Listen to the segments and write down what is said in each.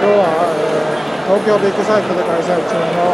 今日は、えー、東京ビッグサイトで開催中の、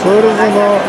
ツールズのエ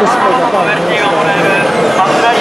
クスポジャパンのニュース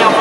が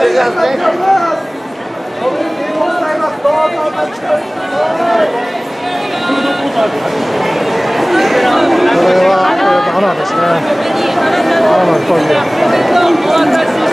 これは、えー、バナナですね。バナナの一人で。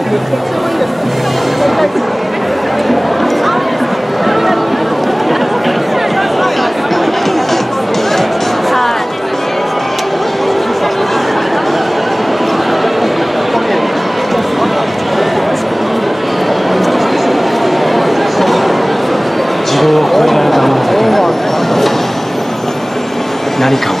何かを。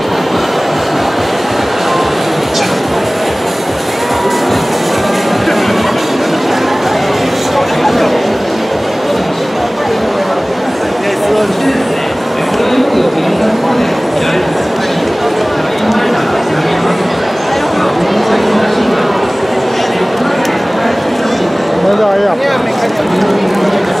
现在呀。嗯嗯